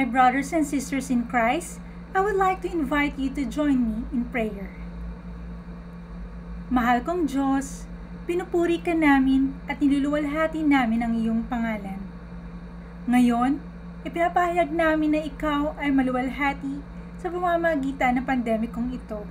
My brothers and sisters in Christ, I would like to invite you to join me in prayer. Mahal kong Diyos, pinupuri ka namin at niluluwalhati namin ang iyong pangalan. Ngayon, ipinapahayag namin na ikaw ay maluwalhati sa pamamagitan ng pandemikong ito.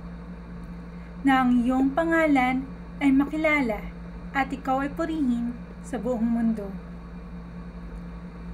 Na ang iyong pangalan ay makilala at ikaw ay purihin sa buong mundo.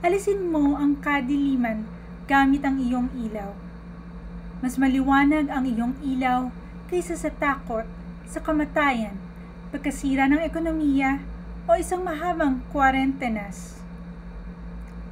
Alisin mo ang kadiliman gamit ang iyong ilaw. Mas maliwanag ang iyong ilaw kaysa sa takot, sa kamatayan, pagkasira ng ekonomiya o isang mahabang kwarentenas.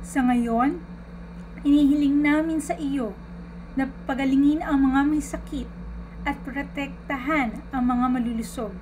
Sa ngayon, inihiling namin sa iyo na pagalingin ang mga may sakit at protektahan ang mga malulusog.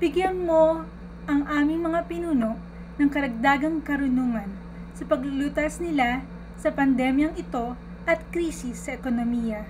Bigyan mo ang aming mga pinuno ng karagdagang karunungan sa paglulutas nila sa pandemyang ito at krisis sa ekonomiya.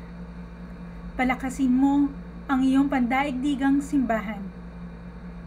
Palakasin mo ang iyong pandaigdigang simbahan.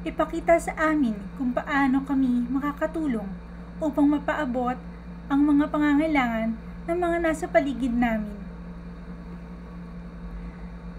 Ipakita sa amin kung paano kami makakatulong upang mapaabot ang mga pangangailangan ng mga nasa paligid namin.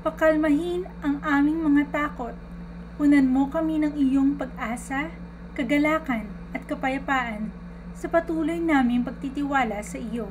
Pakalmahin ang aming mga takot. Punan mo kami ng iyong pag-asa, kagalakan at kapayapaan sa patuloy naming pagtitiwala sa iyo.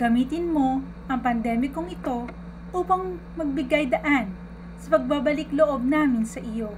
Gamitin mo ang pandemikong ito upang magbigay daan sa pagbabalik loob namin sa iyo.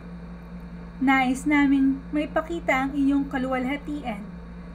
Nais naming maipakita ang iyong kaluwalhatian,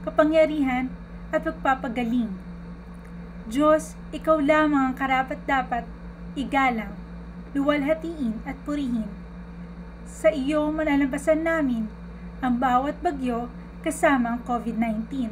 kapangyarihan at pagpapagaling. Diyos, ikaw lamang ang karapat dapat igalang, luwalhatiin at purihin. Sa iyo manalampasan namin ang bawat bagyo kasama ang COVID-19.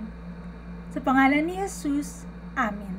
Sa pangalan ni Jesus, Amen.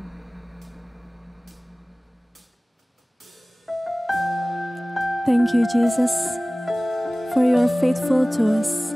Thank you, Jesus, for you are faithful to us.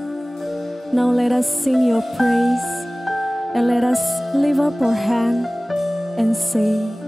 Now let us sing your praise and let us lift up our hand and say,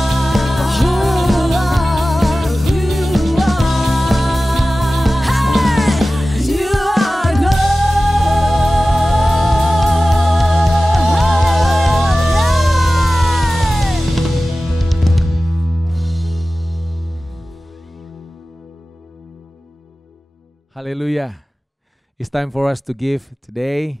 It's time for us to give today,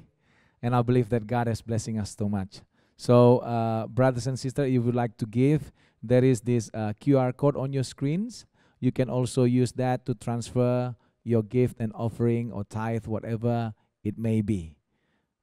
and I believe that God is blessing us so much. So, uh, brothers and sisters, if you would like to give, there is this uh, QR code on your screens. You can also use that to transfer your gift and offering or tithe, whatever it may be.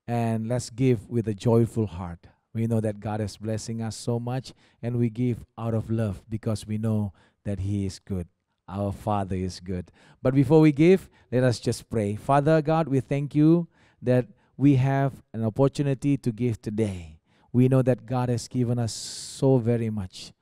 And let's give with a joyful heart. We know that God is blessing us so much, and we give out of love because we know that He is good. Our Father is good. But before we give, let us just pray. Father God, we thank you that we have an opportunity to give today. We know that God has given us so very much,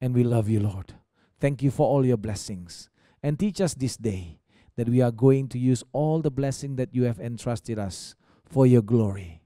and we love you, Lord. Thank you for all your blessings. And teach us this day that we are going to use all the blessing that you have entrusted us for your glory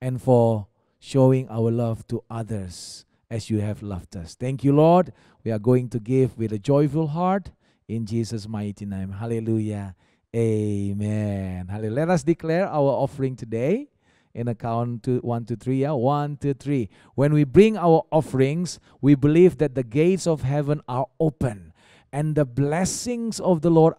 and for showing our love to others as you have loved us. Thank you, Lord. We are going to give with a joyful heart in Jesus' mighty name. Hallelujah. Amen. Hallelujah. Let us declare our offering today in a count to one, two, three. Yeah, one, two, three. When we bring our offerings, we believe that the gates of heaven are open and the blessings of the Lord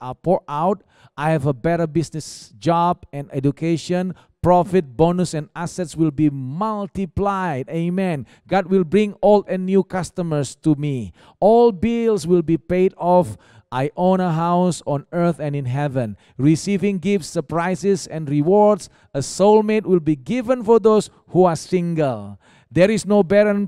are poured out. I have a better business job and education. Profit, bonus, and assets will be multiplied. Amen. God will bring old and new customers to me. All bills will be paid off. I own a house on earth and in heaven, receiving gifts, surprises, and rewards. A soulmate will be given for those who are single. There is no barren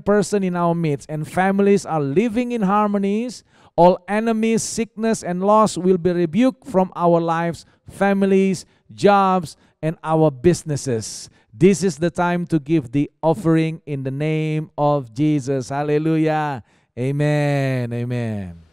person in our midst, and families are living in harmonies. All enemies, sickness, and loss will be rebuked from our lives, families, jobs, and our businesses. This is the time to give the offering in the name of Jesus. Hallelujah. Amen. Amen.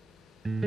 When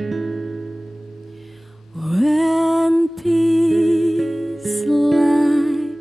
peace like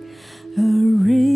a river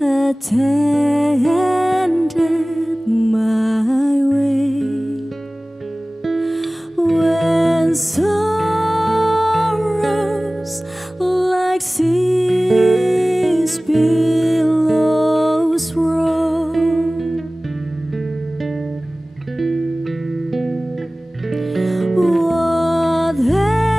attended my way, when sorrows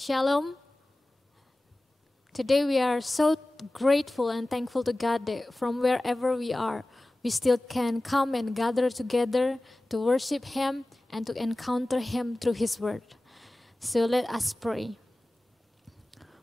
Shalom. Today we are so grateful and thankful to God that from wherever we are, we still can come and gather together to worship Him and to encounter Him through His Word. So let us pray.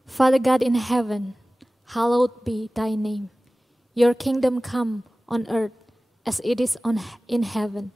Father God in heaven, hallowed be thy name. Your kingdom come on earth as it is on, in heaven.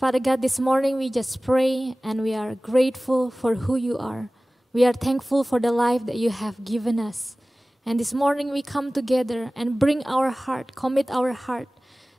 Father God, this morning we just pray and we are grateful for who you are. We are thankful for the life that you have given us. And this morning we come together and bring our heart, commit our heart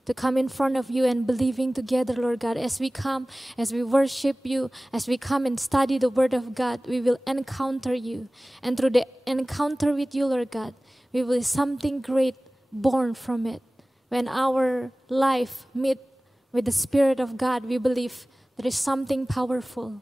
to come in front of you and believing together, Lord God. As we come, as we worship you, as we come and study the Word of God, we will encounter you. And through the encounter with you, Lord God, we will something great born from it. When our life meet with the Spirit of God, we believe there is something powerful.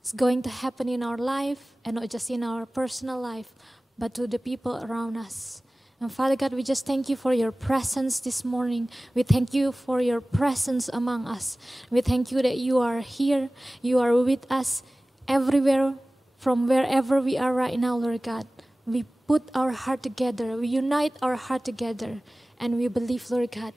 It's going to happen in our life and not just in our personal life, but to the people around us. And Father God, we just thank you for your presence this morning. We thank you for your presence among us. We thank you that you are here, you are with us everywhere, from wherever we are right now, Lord God. We put our heart together, we unite our heart together, and we believe, Lord God,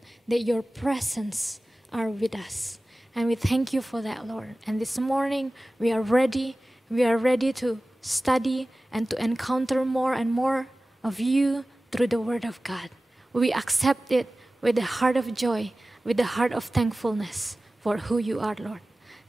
that your presence are with us. And we thank you for that, Lord. And this morning, we are ready. We are ready to study and to encounter more and more of you through the Word of God. We accept it with a heart of joy, with a heart of thankfulness for who you are, Lord.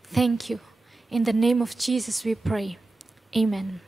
Thank you. In the name of Jesus, we pray. Amen.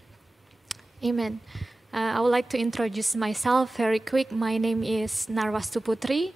Amen. Uh, I would like to introduce myself very quick. My name is Narwastu Putri.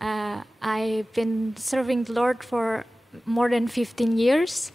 Uh, I've been serving the Lord for more than 15 years.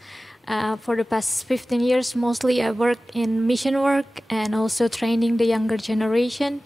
Uh, for the past 15 years, mostly I worked in mission work and also training the younger generation.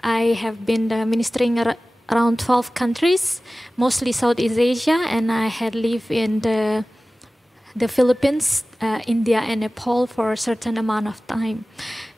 I have been ministering ar- around 12 countries, mostly Southeast Asia, and I had lived in the the Philippines, uh, India, and Nepal for a certain amount of time.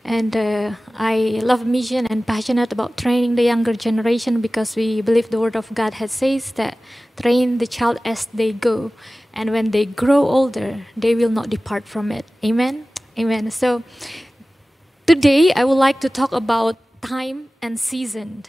And uh, I love mission and passionate about training the younger generation because we believe the Word of God has says that train the child as they go, and when they grow older, they will not depart from it. Amen. Amen. So today I would like to talk about time and season.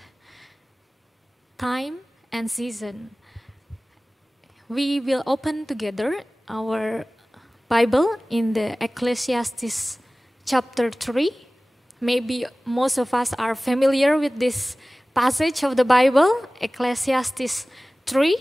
Time and season. We will open together our Bible in the Ecclesiastes chapter 3 Maybe most of us are familiar with this passage of the Bible, Ecclesiastes 3.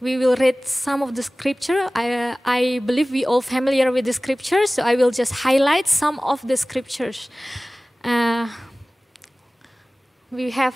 We will read some of the scripture. I, I believe we all familiar with the scripture, so I will just highlight some of the scriptures. Uh, we have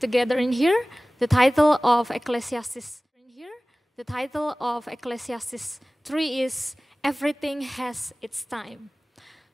together in here the title of Ecclesiastes. In here, the title of Ecclesiastes 3 is everything has its time.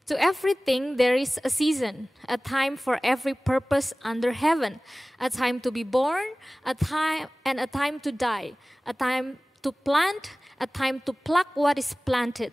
To everything there is a season, a time for every purpose under heaven, a time to be born, a time and a time to die, a time to plant, a time to pluck what is planted,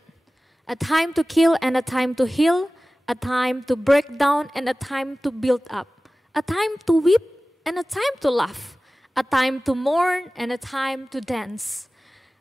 a time to kill and a time to heal, a time to break down and a time to build up, a time to weep and a time to laugh, a time to mourn and a time to dance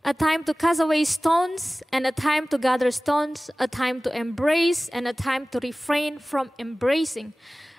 a time to cast away stones, and a time to gather stones, a time to embrace, and a time to refrain from embracing,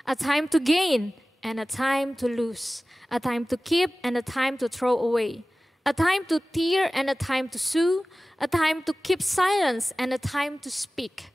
a time to gain, and a time to lose, a time to keep, and a time to throw away, a time to tear, and a time to sue, a time to keep silence, and a time to speak,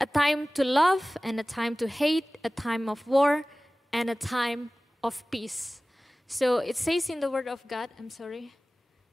a time to love, and a time to hate, a time of war, and a time of peace. So it says in the Word of God, I'm sorry,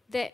that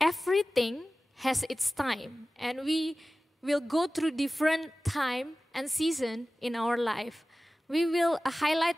everything has its time and we will go through different time and season in our life. We will uh, highlight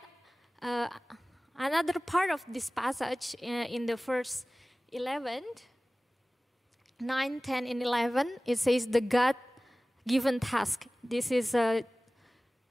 uh, another part of this passage uh, in the verse 11 9 10 and 11 it says the god given task. This is uh,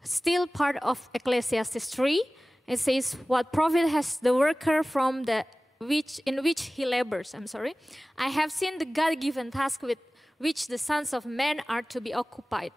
still part of ecclesiastes 3 it says what profit has the worker from the which, in which he labors. I'm sorry. I have seen the God given task with which the sons of men are to be occupied.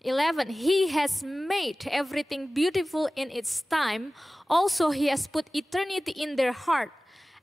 11. He has made everything beautiful in its time. Also, he has put eternity in their heart.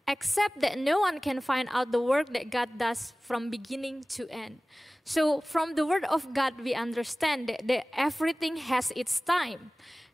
except that no one can find out the work that God does from beginning to end. So, from the Word of God, we understand that, that everything has its time.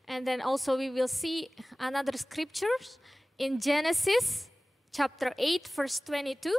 And then also, we will see another scriptures in Genesis chapter 8, verse 22.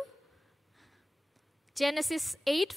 Genesis 8,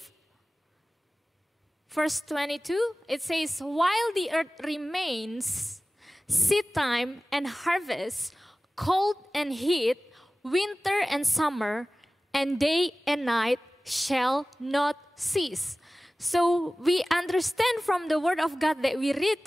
verse 22, it says, While the earth remains, seed time and harvest, cold and heat, winter and summer, and day and night shall not cease. So we understand from the word of God that we read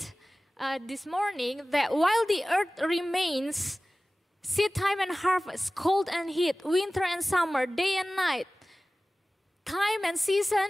uh, this morning that while the earth remains, seed time and harvest, cold and heat, winter and summer, day and night, time and season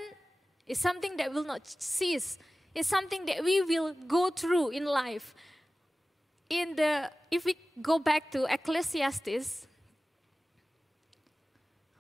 is something that will not cease. It's something that we will go through in life. In the if we go back to Ecclesiastes,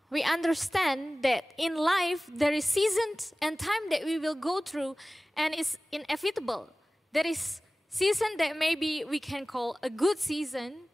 we understand that in life there is seasons and time that we will go through and it's inevitable. There is season that maybe we can call a good season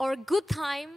or good time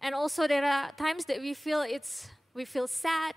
and also there are times that we feel it's we feel sad,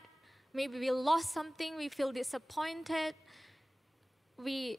maybe we lost something, we feel disappointed, we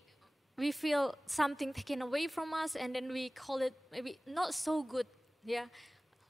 we feel something taken away from us and then we call it maybe not so good yeah?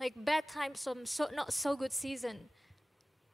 Like bad times some so not so good season.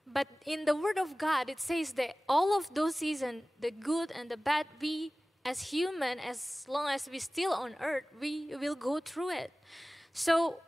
But in the word of god it says that all of those seasons the good and the bad we as human as long as we still on earth we will go through it. So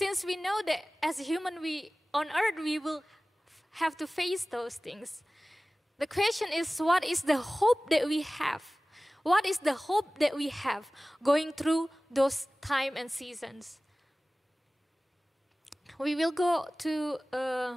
since we know that as a human we on earth we will have to face those things the question is what is the hope that we have what is the hope that we have going through those time and seasons? We will go to uh,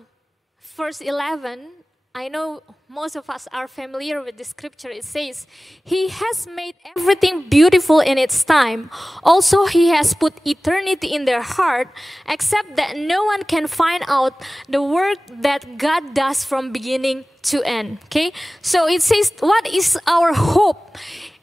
verse 11. I know most of us are familiar with the scripture. It says, He has made everything beautiful in its time. Also, He has put eternity in their heart, except that no one can find out the work that God does from beginning to end. Okay? So it says, What is our hope?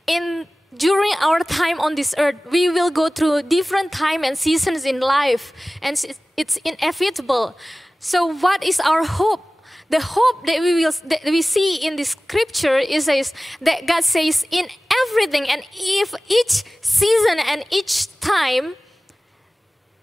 in during our time on this earth, we will go through different time and seasons in life, and it's inevitable. So, what is our hope? The hope that we will that we see in the scripture is, is that God says in everything and if each season and each time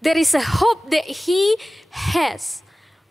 there is a hope that He has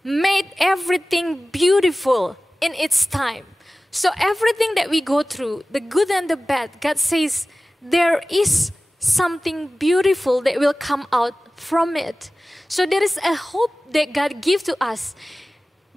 made everything beautiful in its time. So everything that we go through, the good and the bad, God says there is something beautiful that will come out from it. So there is a hope that God gives to us.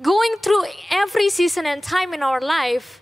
Going through every season and time in our life,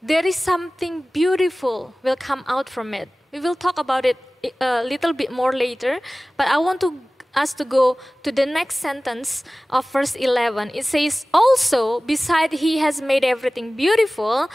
there is something beautiful will come out from it. We will talk about it a little bit more later, but I want to us to go to the next sentence of verse 11. It says, Also, beside he has made everything beautiful,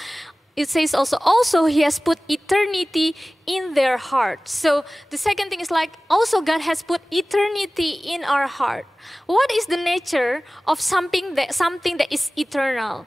it says also, also he has put eternity in their heart. So the second thing is like, also God has put eternity in our heart. What is the nature of something that something that is eternal?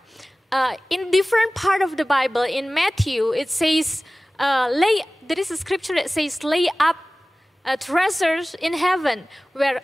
Uh, in different part of the Bible, in Matthew, it says, uh, lay. There is a scripture that says, lay up uh, treasures in heaven where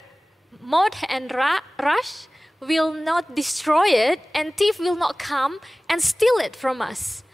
moth and ra- rush will not destroy it and thief will not come and steal it from us.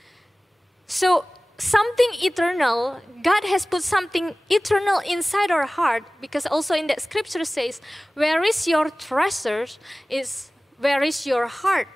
So something eternal, God has put something eternal inside our heart because also in that scripture says, where is your treasure is where is your heart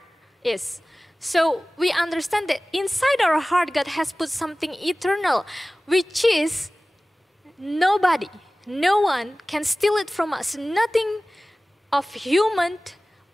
is. So we understand that inside our heart God has put something eternal which is Nobody, no one can steal it from us. Nothing of human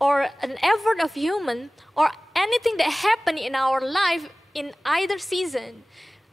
or an effort of human or anything that happened in our life in either season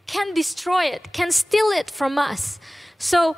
can destroy it, can steal it from us. So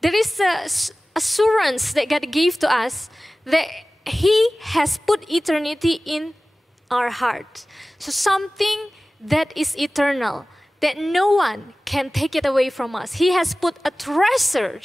there is a assurance that God gave to us that He has put eternity in our heart. So something that is eternal that no one can take it away from us. He has put a treasure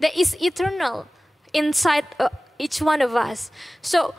that is eternal inside uh, each one of us. So,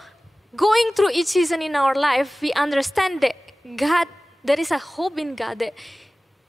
going through each season in our life, we understand that God, there is a hope in God that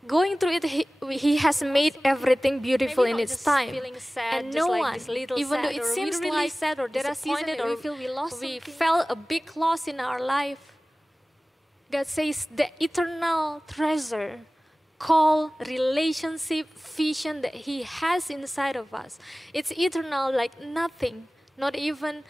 going through it, he, he has made everything beautiful in its time. sad, and no like one, even though it seems really like sad or there are seasons disappointed, or we feel we lost we something. felt a big loss in our life. God says the eternal treasure called relationship vision that He has inside of us. It's eternal, like nothing, not even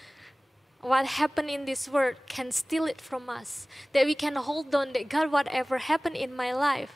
what happened in this world can steal it from us. That we can hold on that God, whatever happened in my life,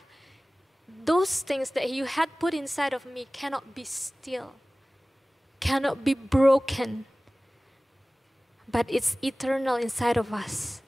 those things that you had put inside of me cannot be still, cannot be broken, but it's eternal inside of us.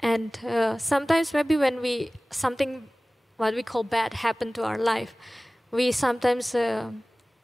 And uh, sometimes, maybe when we something what we call bad happen to our life, we sometimes uh,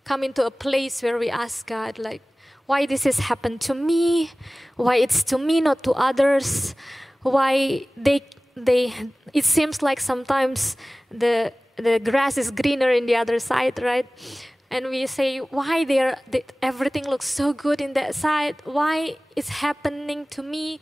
come into a place where we ask God, like, why this has happened to me, why it's to me, not to others, why they they. It seems like sometimes the the grass is greener in the other side, right? And we say, why there everything looks so good in that side? Why it's happening to me?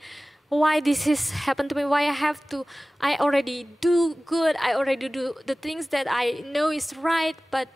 Why this has happened to me? Why I have to? I already do good. I already do the things that I know is right, but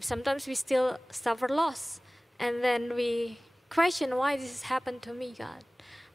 sometimes we still suffer loss, and then we question why this has happened to me, God.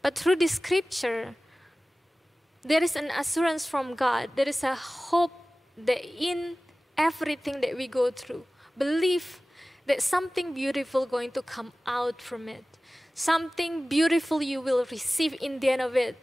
But through this scripture, there is an assurance from God. There is a hope that in everything that we go through, believe that something beautiful going to come out from it. Something beautiful you will receive in the end of it.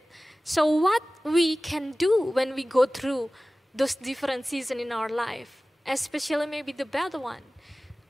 So what we can do when we go through those different seasons in our life, especially maybe the bad one.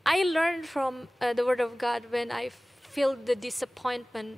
I learned from uh, the Word of God when I feel the disappointment,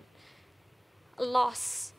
loss.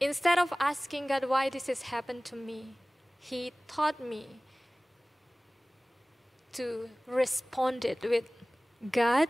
Instead of asking God why this has happened to me, He taught me to respond it with God,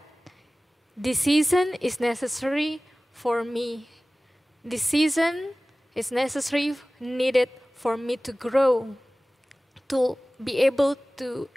this season is necessary for me. This season is necessary, needed for me to grow, to be able to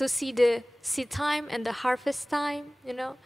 to see the seed time and the harvest time, you know.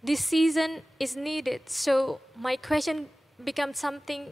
This season is needed. So my question becomes something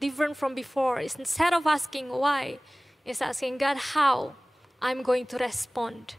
different from before. Instead of asking why, it's asking God how I'm going to respond.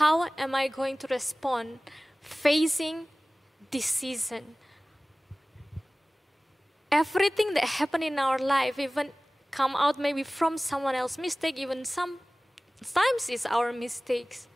How am I going to respond facing this season? Everything that happened in our life, even come out maybe from someone else's mistake, even sometimes it's our mistakes.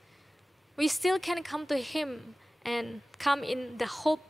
We still can come to Him and come in the hope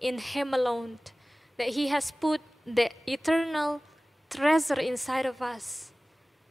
in Him alone that He has put the eternal treasure inside of us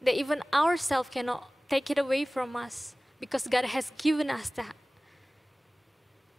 that even ourselves cannot take it away from us because God has given us that.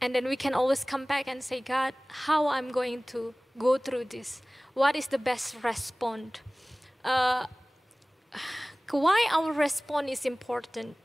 And then we can always come back and say, God, how I'm going to go through this? What is the best response? Uh, why our response is important?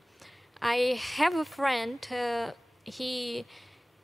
I have a friend. Uh, he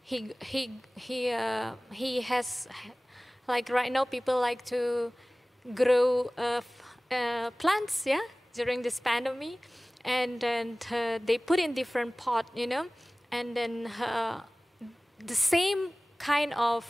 he he he uh, he has like right now people like to grow uh, uh, plants, yeah, during this pandemic, and then uh, they put in different pot, you know, and then uh, the same kind of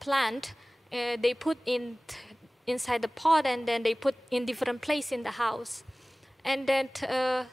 plant they put in inside the pot, and then they put in different place in the house, and then uh,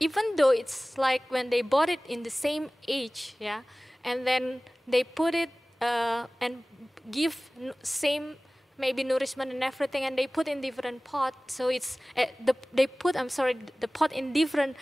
even though it's like when they bought it in the same age, yeah, and then they put it uh, and give same maybe nourishment and everything and they put in different pot. So it's uh, the, they put i'm sorry the pot in different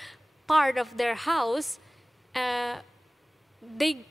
part of their house uh, they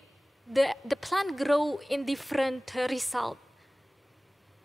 the, the plant grow in different uh, result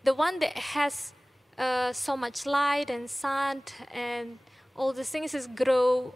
the one that has uh, so much light and sun and all the things is grow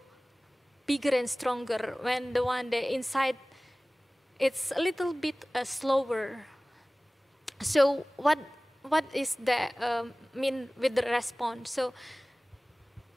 bigger and stronger when the one that inside it's a little bit uh, slower. So what what is the um, mean with the response? So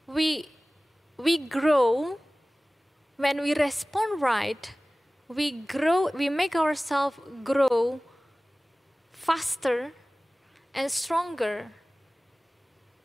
we we grow when we respond right we grow we make ourselves grow faster and stronger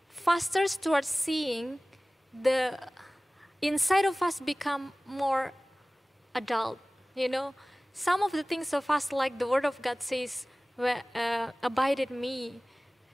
faster towards seeing the inside of us become more adult you know some of the things of us like the word of god says uh, abide in me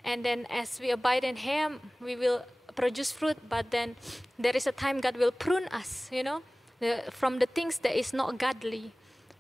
and then as we abide in him we will produce fruit, but then there is a time God will prune us, you know, the, from the things that is not godly.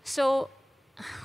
So,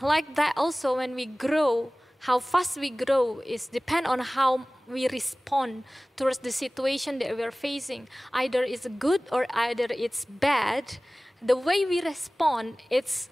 like that also when we grow, how fast we grow is depend on how we respond towards the situation that we're facing. Either it's good or either it's bad. The way we respond, it's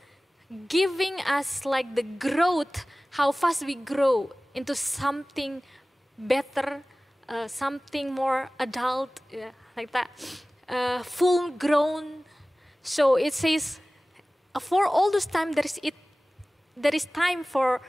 giving us like the growth, how fast we grow into something better, uh, something more adult, yeah, like that, uh, full grown. So it says, for all this time, there is it, there is time for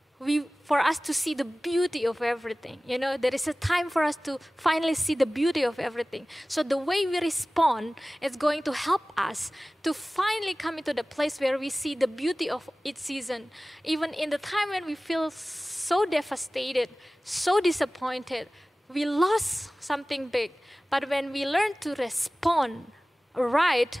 we for us to see the beauty of everything. You know there is a time for us to finally see the beauty of everything. So the way we respond is going to help us to finally come into the place where we see the beauty of each season. Even in the time when we feel so devastated so disappointed we lost something big. But when we learn to respond right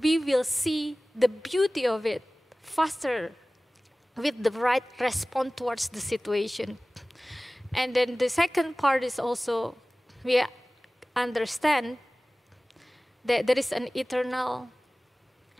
we will see the beauty of it faster with the right response towards the situation. And then the second part is also we understand that there is an eternal,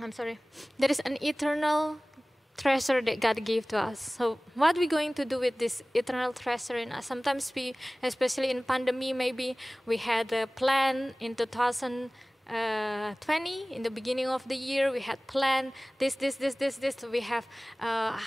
I'm sorry, there is an eternal treasure that God gave to us. So what are we going to do with this eternal treasure in us? Uh, sometimes we, especially in pandemic, maybe we had a plan in 2000 uh, 20 in the beginning of the year we had planned this this this this this. We have uh,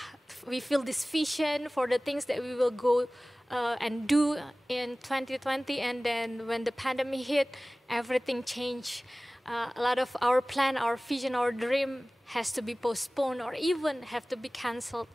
we feel this vision for the things that we will go uh, and do in 2020 and then when the pandemic hit everything changed. Uh, a lot of our plan our vision our dream has to be postponed or even have to be canceled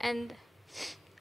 and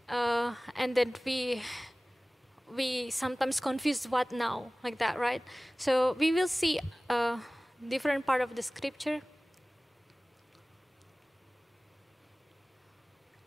uh, and then we we sometimes confuse what now, like that, right? So we will see a different part of the scripture.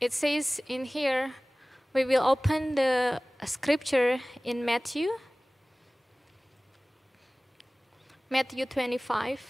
It says in here, we will open the scripture in Matthew, Matthew 25.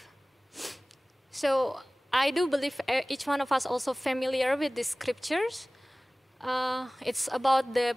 So I do believe each one of us also familiar with the scriptures. Uh, it's about the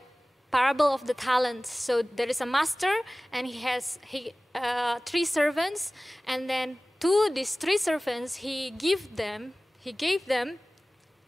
parable of the talents. So there is a master, and he has he, uh, three servants, and then to these three servants, he give them he gave them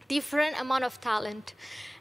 different amount of talent.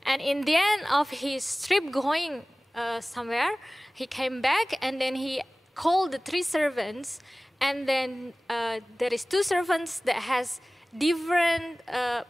And in the end of his trip going uh, somewhere, he came back, and then he called the three servants, and then uh, there is two servants that has different uh,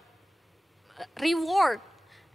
reward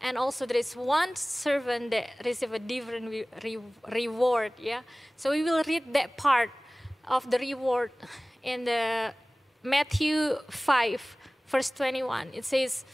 and also there is one servant that receive a different re re reward yeah? So we will read that part of the reward in the matthew 5 verse 21 it says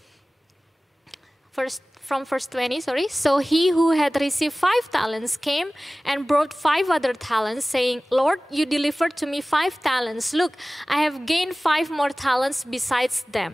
first from verse 20 sorry. So he who had received five talents came and brought five other talents saying lord you delivered to me five talents. Look i have gained five more talents besides them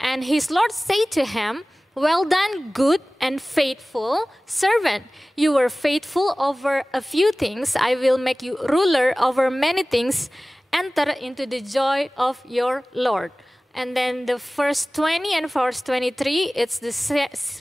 and his lord said to him well done, good and faithful servant. You were faithful over a few things. I will make you ruler over many things. Enter into the joy of your Lord. And then the verse 20 and verse 23, it's the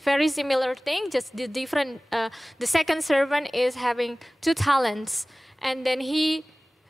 very similar thing, just the different. Uh, the second servant is having two talents. And then he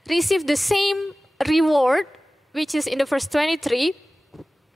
received the same reward, which is in the verse 23.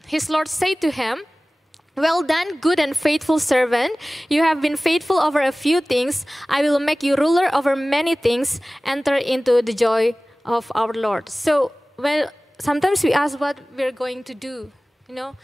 His Lord said to him, well done, good and faithful servant. You have been faithful over a few things. I will make you ruler over many things. Enter into the joy of our Lord. So, well, sometimes we ask what we're going to do. You know,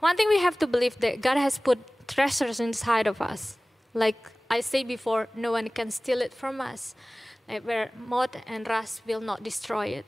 one thing we have to believe that God has put treasures inside of us. Like I said before, no one can steal it from us. Like where moth and rust will not destroy it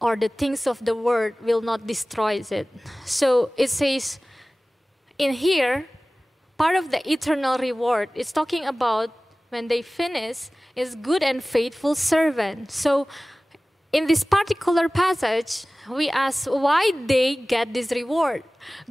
or the things of the world will not destroy it. So it says, in here, part of the eternal reward is talking about when they finish is good and faithful servant. So in this particular passage, we ask why they get this reward.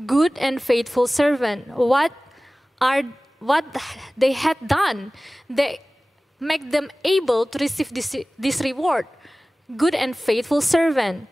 Good and faithful servant. What are what they had done? They make them able to receive this, this reward. Good and faithful servant.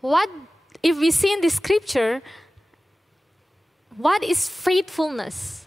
What if we see in the scripture what is faithfulness?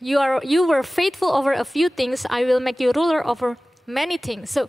You, are, you were faithful over a few things, I will make you ruler over many things. So,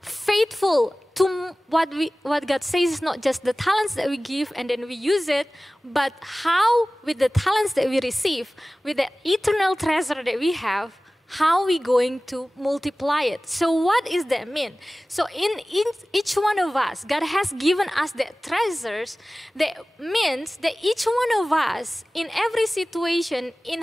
faithful to what we what God says is not just the talents that we give and then we use it, but how with the talents that we receive, with the eternal treasure that we have, how we going to multiply it. So what does that mean? So in, in each one of us god has given us the treasures that means that each one of us in every situation in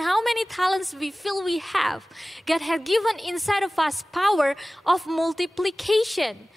how many talents we feel we have god has given inside of us power of multiplication.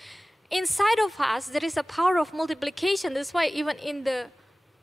Inside of us there is a power of multiplication. That's why even in the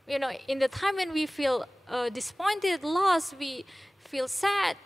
you know in the time when we feel uh, disappointed lost we feel sad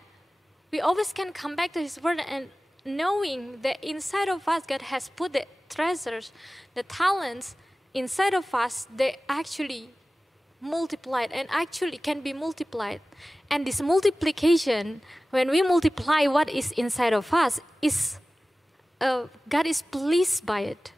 we always can come back to His Word and knowing that inside of us, God has put the treasures, the talents inside of us, they actually multiplied and actually can be multiplied. And this multiplication, when we multiply what is inside of us, is uh, God is pleased by it.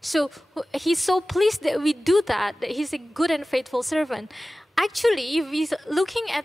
So He's so pleased that we do that, that He's a good and faithful servant. Actually, if we're looking at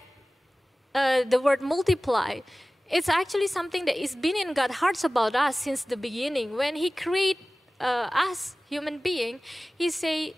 uh, the word multiply, it's actually something that is been in God's hearts about us since the beginning. When He created uh, us, human being, He say,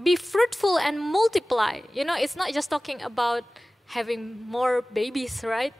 "Be fruitful and multiply." You know, it's not just talking about having more babies, right?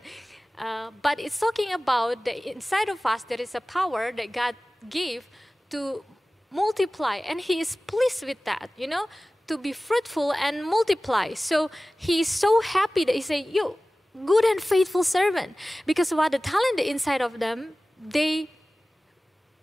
Uh, but it's talking about that inside of us there is a power that God gave to multiply, and He is pleased with that. You know, to be fruitful and multiply. So He is so happy that He say, "You." Good and faithful servant. Because what the talent inside of them, they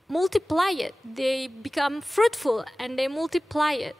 multiply it. They become fruitful and they multiply it.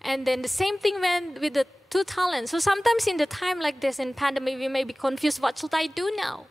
And then the same thing when with the two talents. So sometimes in the time like this in pandemic, we may be confused. What should I do now?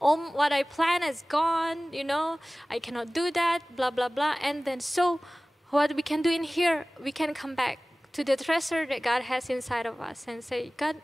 All what I plan is gone. You know, I cannot do that. Blah blah blah. And then so, what we can do in here, we can come back to the treasure that God has inside of us and say, God,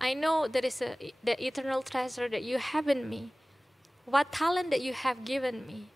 I know there is a, the eternal treasure that you have in me, what talent that you have given me.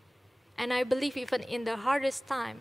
And I believe even in the hardest time,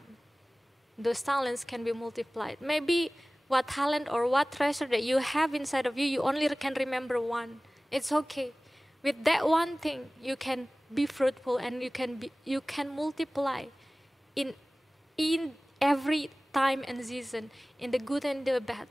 those talents can be multiplied. Maybe what talent or what treasure that you have inside of you, you only can remember one. It's okay. With that one thing, you can be fruitful and you can be you can multiply in in every time and season, in the good and the bad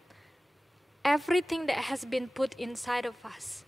everything that has been put inside of us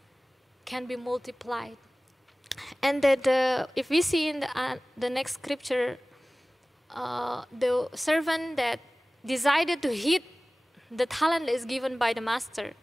can be multiplied. And that uh, if we see in the, uh, the next scripture, uh, the servant that decided to hit the talent is given by the master,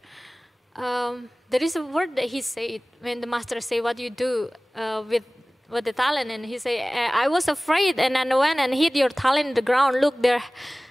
um, there is a word that he said when the master say, "What do you do uh, with with the talent?" And he say, "I was afraid, and I went and hit your talent in the ground. Look there,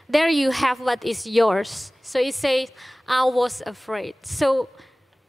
there you have what is yours." So he says, I was afraid. So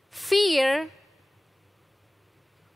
fear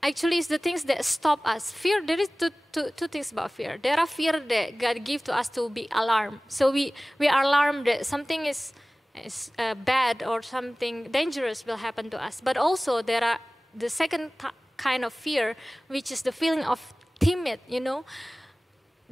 actually is the things that stop us. Fear, there is two, two, two things about fear. There are fear that God gives to us to be alarmed. So we, we are alarmed that something is, is uh, bad or something dangerous will happen to us. But also there are the second kind of fear, which is the feeling of timid, you know.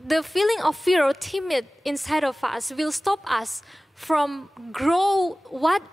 The feeling of fear or timid inside of us will stop us from grow what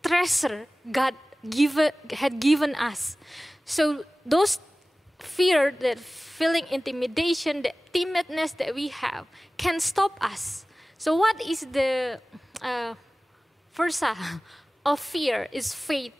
treasure God give, had given us. So those fear, that feeling intimidation, the timidness that we have can stop us. So what is the uh, first of fear is faith.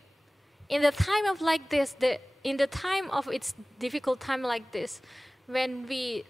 In the time of like this, the, in the time of its difficult time like this, when we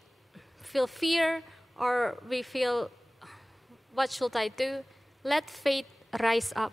feel fear or we feel what should I do? Let faith rise up.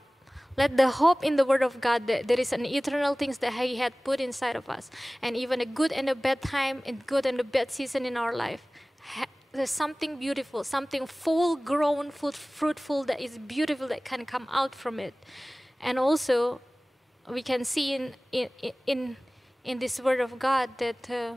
Let the hope in the Word of God that there is an eternal things that He had put inside of us, and even a good and a bad time, and good and a bad season in our life. There's something beautiful, something full grown, fruitful that is beautiful that can come out from it. And also, we can see in, in, in, in this Word of God that uh,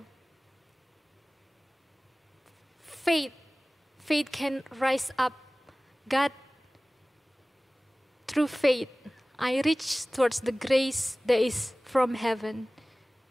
faith, faith can rise up. God through faith, I reach towards the grace that is from heaven,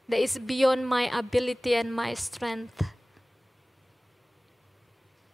that is beyond my ability and my strength.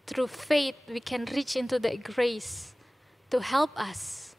Through faith, we can reach into that grace to help us,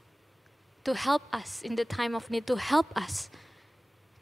to help us in the time of need, to help us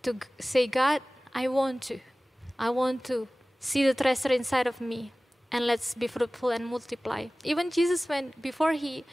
to say, God, I want to. I want to see the treasure inside of me and let's be fruitful and multiply. Even Jesus, when before he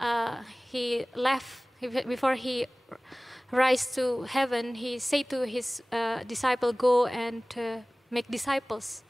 uh, he left, before he rise to heaven, he said to his uh, disciple, "Go and uh, make disciples,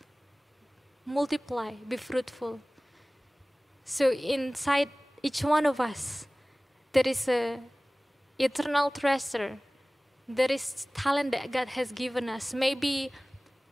multiply, be fruitful." So inside each one of us, there is a eternal treasure. There is talent that God has given us. Maybe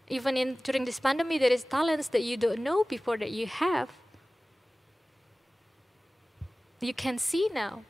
even in during this pandemic, there is talents that you don't know before that you have. You can see now,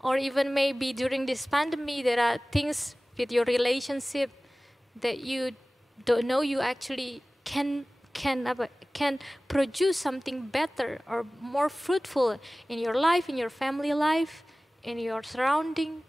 or even maybe during this pandemic, there are things with your relationship that you don't know you actually can can can produce something better or more fruitful in your life, in your family life, in your surrounding,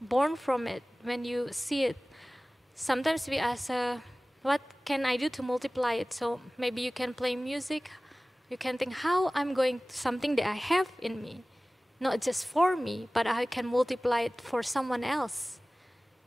born from it when you see it. Sometimes we ask, uh, what can I do to multiply it? So maybe you can play music. You can think how I'm going to something that I have in me, not just for me, but I can multiply it for someone else.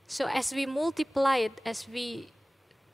So as we multiply it, as we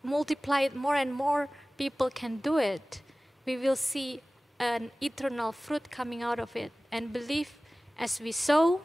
multiply it more and more, people can do it. We will see an eternal fruit coming out of it and believe as we sow,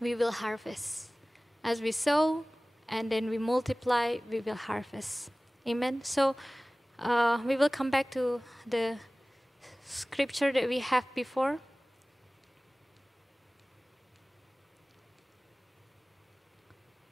we will harvest. As we sow and then we multiply, we will harvest. Amen. So uh, we will come back to the scripture that we have before.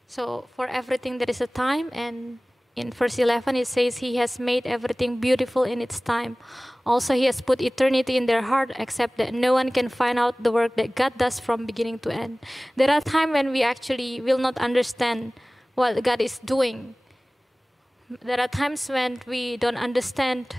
So for everything there is a time and in verse 11 it says he has made everything beautiful in its time. Also he has put eternity in their heart except that no one can find out the work that god does from beginning to end. There are times when we actually will not understand what god is doing. There are times when we don't understand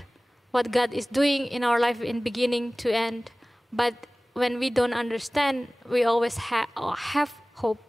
what god is doing in our life in beginning to end but when we don't understand we always ha- have hope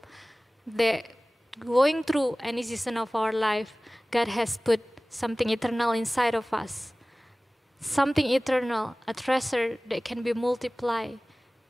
that going through any season of our life God has put something eternal inside of us. Something eternal, a treasure that can be multiplied,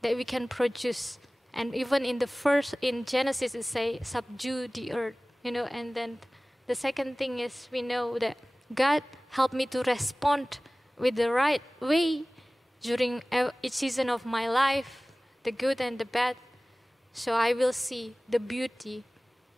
that we can produce. And even in the first, in Genesis, it say, subdue the earth, you know, and then the second thing is we know that God helped me to respond with the right way during each season of my life, the good and the bad. So I will see the beauty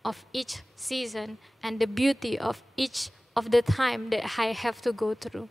of each season and the beauty of each of the time that I have to go through.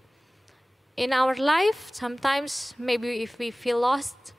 In our life, sometimes maybe if we feel lost,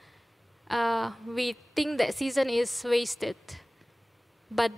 uh, we think that season is wasted. But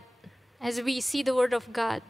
as we see the Word of God,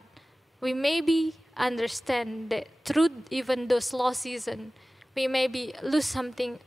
we maybe understand that through even those lost season, we maybe lose something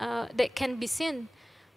uh, that can be seen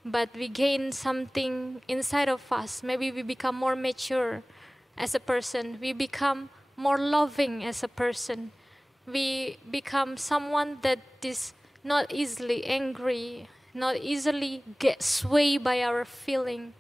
but we gain something inside of us. Maybe we become more mature as a person. We become more loving as a person. We become someone that is not easily angry, not easily get swayed by our feeling.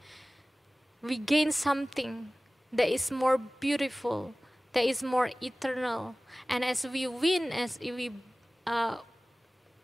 We gain something that is more beautiful, that is more eternal. And as we win, as we uh,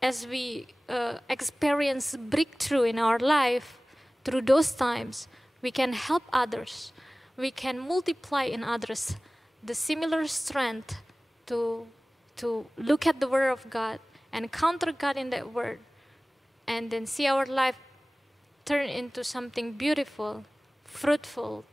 as we uh, experience breakthrough in our life through those times, we can help others. We can multiply in others the similar strength to, to look at the Word of God and counter God in that Word and then see our life turn into something beautiful, fruitful,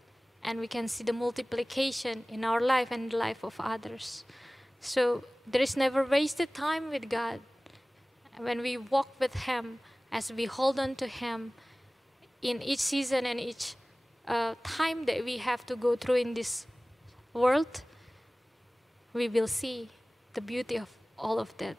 and we can see the multiplication in our life and the life of others. So there is never wasted time with God when we walk with Him, as we hold on to Him in each season and each uh, time that we have to go through in this world, we will see the beauty of all of that.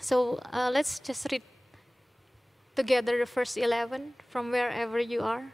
So uh, let's just read together the first 11 from wherever you are.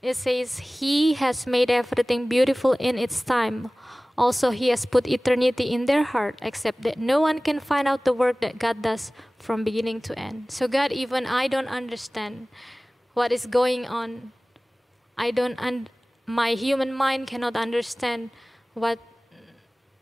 It says, He has made everything beautiful in its time. Also, He has put eternity in their heart, except that no one can find out the work that God does from beginning to end. So, God, even I don't understand what is going on. I don't, un- my human mind cannot understand what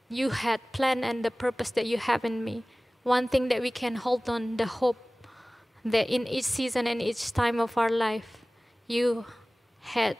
you had planned and the purpose that you have in me. One thing that we can hold on the hope that in each season and each time of our life, you had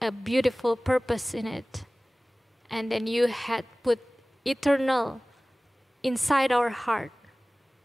a beautiful purpose in it and then you had put eternal inside our heart.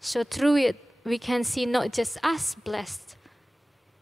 So through it, we can see not just us blessed,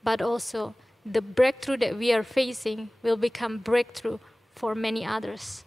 but also the breakthrough that we are facing will become breakthrough for many others.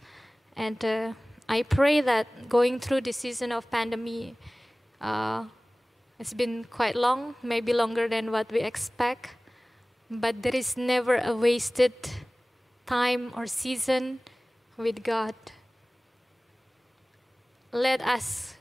And uh, I pray that going through the season of pandemic, uh, it's been quite long, maybe longer than what we expect, but there is never a wasted time or season with God. Let us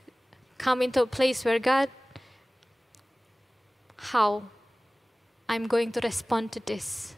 come into a place where God, how I'm going to respond to this.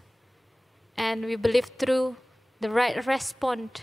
And we believe through the right response,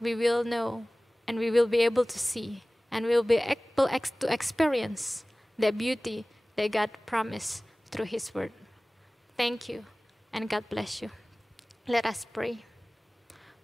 we will know and we will be able to see and we will be able to experience the beauty that God promised through His Word. Thank you, and God bless you. Let us pray.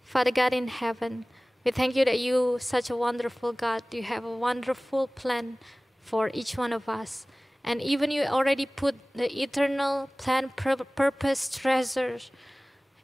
Father God in heaven, we thank you that you, such a wonderful God, you have a wonderful plan for each one of us. And even you already put the eternal plan, purpose, treasure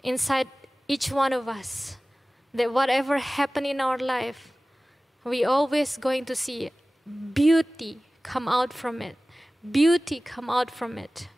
inside each one of us. That whatever happened in our life, we always going to see beauty come out from it. Beauty come out from it.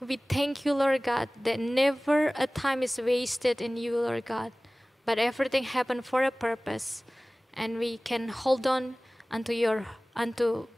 We thank you, Lord God, that never a time is wasted in you, Lord God, but everything happened for a purpose, and we can hold on unto your unto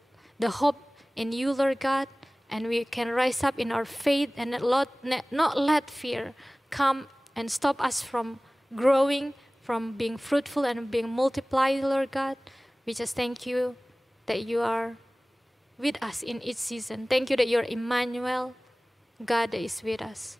the hope in you, Lord God, and we can rise up in our faith and not, not let fear come and stop us from growing, from being fruitful and being multiplied, Lord God. We just thank you that you are with us in each season. Thank you that you're Emmanuel, God is with us.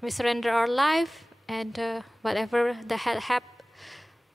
We surrender our life and uh, whatever that had happened.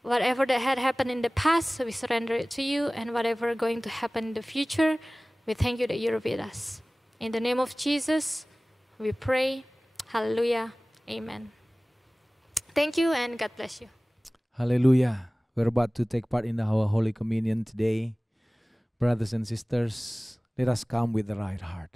Whatever that had happened in the past, we surrender it to you, and whatever going to happen in the future, we thank you that you're with us. In the name of Jesus, we pray. Hallelujah. Amen. Thank you, and God bless you. Hallelujah. We're about to take part in our Holy Communion today. Brothers and sisters, let us come with the right heart.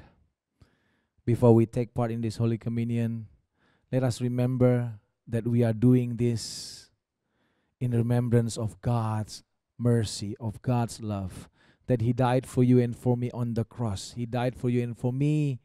Before we take part in this Holy Communion, let us remember that we are doing this in remembrance of God's mercy, of God's love, that He died for you and for me on the cross. He died for you and for me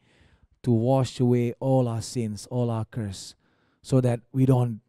to wash away all our sins, all our curse, so that we don't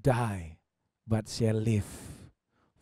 die but shall live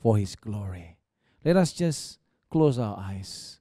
for His glory. Let us just close our eyes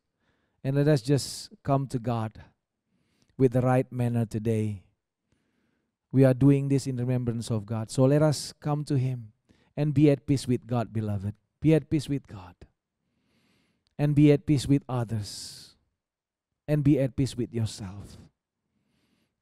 and let us just come to God with the right manner today. We are doing this in remembrance of God. So let us come to Him and be at peace with God, beloved. Be at peace with God. And be at peace with others. And be at peace with yourself.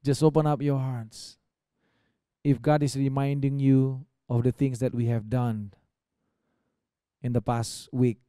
Just open up your hearts. If God is reminding you of the things that we have done in the past weeks,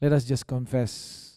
let us just confess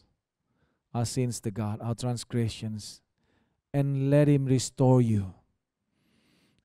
our sins to God, our transgressions, and let Him restore you.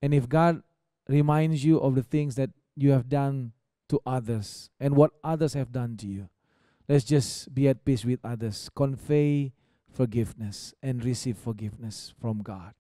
And if God reminds you of the things that you have done to others and what others have done to you, let's just be at peace with others. Convey forgiveness and receive forgiveness from God.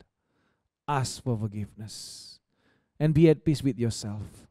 Ask for forgiveness and be at peace with yourself.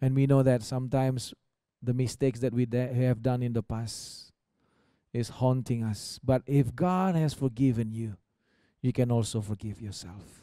And we know that sometimes the mistakes that we have done in the past is haunting us. But if God has forgiven you, you can also forgive yourself.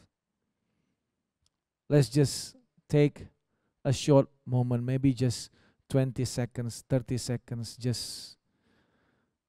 Let's just take a short moment, maybe just 20 seconds, 30 seconds, just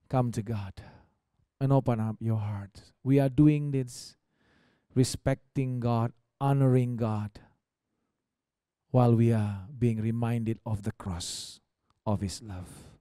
come to God and open up your heart. We are doing this respecting God, honoring God, while we are being reminded of the cross of His love.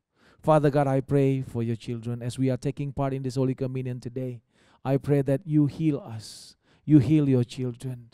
Father God, I pray for your children as we are taking part in this Holy Communion today. I pray that you heal us, you heal your children,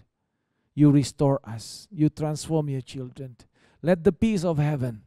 you restore us, you transform your children. Let the peace of heaven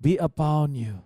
be upon you.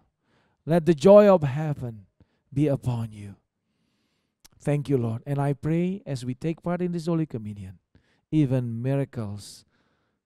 Let the joy of heaven be upon you. Thank you, Lord. And I pray as we take part in this Holy Communion, even miracles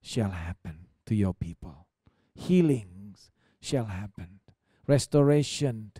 shall happen to your people. healings shall happen, restoration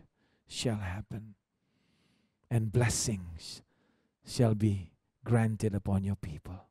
shall happen, and blessings shall be granted upon your people.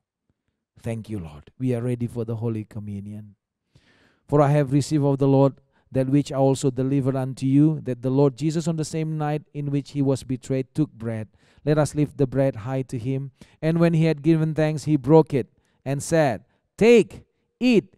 Thank you, Lord. We are ready for the Holy Communion. For I have received of the Lord that which I also delivered unto you, that the Lord Jesus, on the same night in which he was betrayed, took bread. Let us lift the bread high to him. And when he had given thanks, he broke it and said, Take, eat.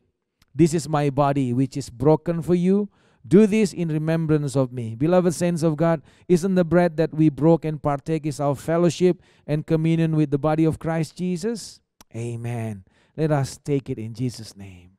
This is my body, which is broken for you. Do this in remembrance of me. Beloved saints of God, isn't the bread that we broke and partake is our fellowship and communion with the body of Christ Jesus? Amen. Let us take it in Jesus' name.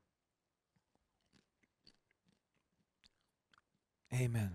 Amen.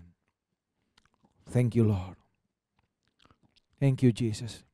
Thank you, Lord. Thank you, Jesus.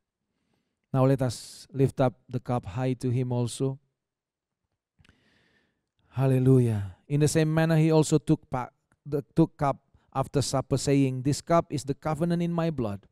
Now let us lift up the cup high to Him also. Hallelujah. In the same manner, He also took, pa- the, took cup after supper, saying, This cup is the covenant in my blood.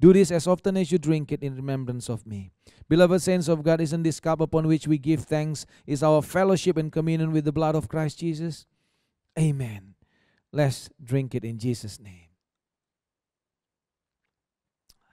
Do this as often as you drink it in remembrance of me. Beloved saints of God, isn't this cup upon which we give thanks is our fellowship and communion with the blood of Christ Jesus? Amen. Let's drink it in Jesus' name.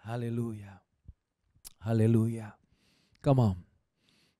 Hallelujah. Hallelujah. Come on.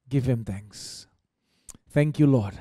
Give him thanks. Thank you, Lord.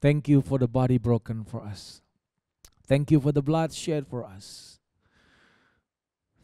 Thank you for the body broken for us. Thank you for the blood shed for us.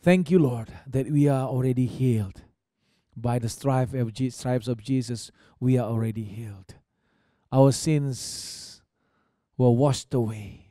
Thank you, Lord, that we are already healed. By the stripes of, Jesus, we are already healed. Our sins were washed away.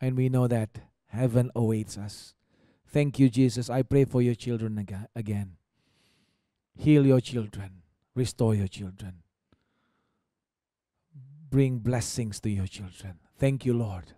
And we know that heaven awaits us. Thank you, Jesus. I pray for your children aga- again. Heal your children, restore your children, bring blessings to your children. Thank you, Lord.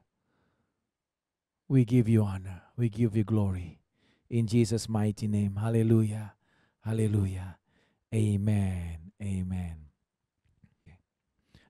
We give you honor, we give you glory. In Jesus' mighty name. Hallelujah. Hallelujah. Amen. Amen.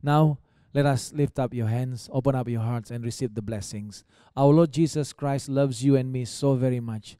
Now, let us lift up your hands, open up your hearts, and receive the blessings. Our Lord Jesus Christ loves you and me so very much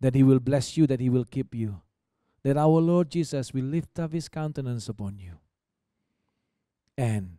that He will bless you, that He will keep you, that our Lord Jesus will lift up His countenance upon you and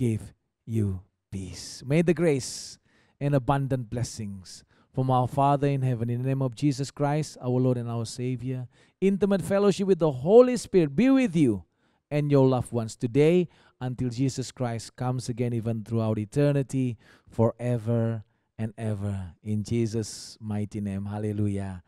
give you peace. May the grace and abundant blessings from our Father in heaven, in the name of Jesus Christ, our Lord and our Savior, intimate fellowship with the Holy Spirit be with you and your loved ones today until Jesus Christ comes again, even throughout eternity, forever and ever. In Jesus' mighty name. Hallelujah.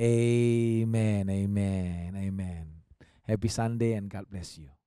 Amen. Amen. Amen. Happy Sunday and God bless you.